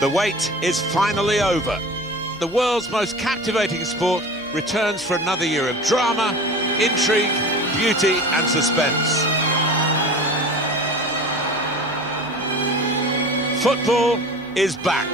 The wait is finally over. The world's most captivating sport returns for another year of drama, intrigue, beauty, and suspense. Football is back.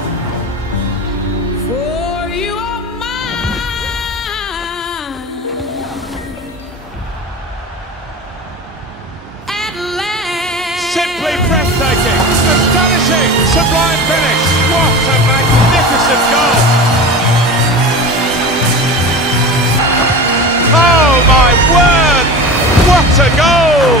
A goal!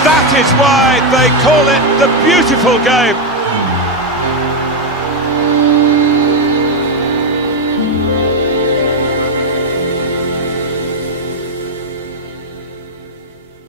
That is why they call it the beautiful game.